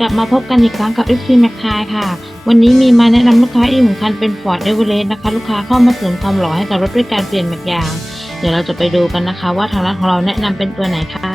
กลับมาพบกันอีกครั้งกับ FC m a c คายค่ะ วันนี้มีมาแนะนำลูกค้าอีกหนึ่งคันเป็น Ford Everest นะคะ ลูกค้าเข้ามาเสริมความหล่อให้กับรถด้วยการเปลี่ยนแม็กยาง เดี๋ยวเราจะไปดูกันนะคะว่าทางร้านของเราแนะนำเป็นตัวไหนค่ะ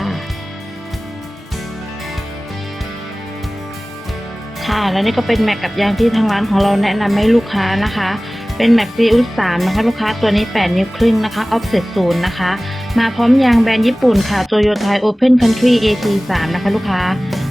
ค่ะแล้วนี่ก็เป็นแม็กกับยางที่ทางร้านของเราแนะนำให้ลูกค้านะคะ เป็นแม็กซีอุสสามนะคะ ลูกค้าตัวนี้ 8 นิ้วครึ่งนะคะออฟเซ็ตศูนย์นะคะ มาพร้อมยางแบรนด์ญี่ปุ่นค่ะ Toyota Open Country AT3 นะคะ ลูกค้า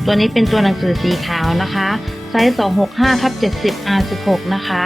ตัวนี้เป็นตัวหนังสือสีขาวนะคะ ไซส์ 265ทับ70 R16 นะคะ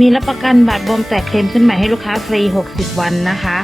มีรับประกันบัตรบวมแตกเคลมเส้นใหม่ให้ลูกค้าฟรี 60 วันนะคะ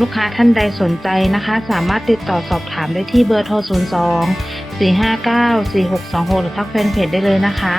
ลูกค้าท่านใดสนใจนะคะ สามารถติดต่อสอบถามได้ที่เบอร์โทร 02 459 4626 หรือทักแฟนเพจได้เลยนะคะ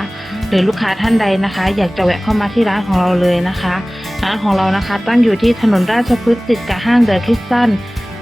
หรือลูกค้าท่านใดนะคะ อยากจะแวะเข้ามาที่ร้านของเราเลยนะคะ ร้านของเรานะคะ ตั้งอยู่ที่ถนนราชพฤกษ์ติดกับห้างเดอะคริสตัน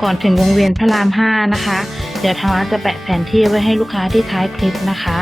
ก่อนถึงวงเวียนพระราม 5 นะคะ เดี๋ยวทางร้านจะแปะแผนที่ไว้ให้ลูกค้าที่ท้ายคลิปนะคะ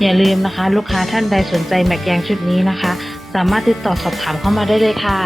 อย่าลืมนะคะ ลูกค้าท่านใดสนใจแม็กยางชุดนี้นะคะ สามารถติดต่อสอบถามเข้ามาได้เลยค่ะ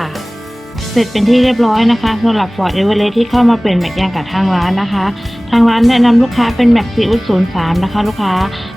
เสร็จเป็นที่เรียบร้อยนะคะสำหรับ Ford Everest ที่เข้ามาเปลี่ยนแม็กยางกับทางร้านนะคะ ทางร้านแนะนำลูกค้าเป็นแม็กซีอุส03 นะคะ ลูกค้า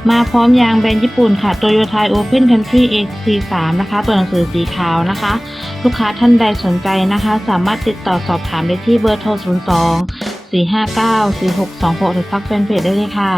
มาพร้อมยางแบรนด์ญี่ปุ่นค่ะ Toyota Open Country AT3 นะคะตัวหนังสือสีขาวนะคะ ลูกค้าท่านใดสนใจนะคะ สามารถติดต่อสอบถามได้ที่เบอร์โทร02 459 4626 หรือทักแฟนเพจได้เลยค่ะ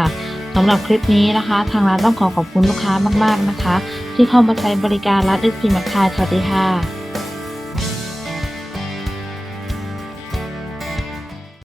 สำหรับคลิปนี้นะคะ ทางร้านต้องขอขอบคุณลูกค้ามาก ๆนะคะ ที่เข้ามาใช้บริการร้านอึซีมัคคายสวัสดีค่ะ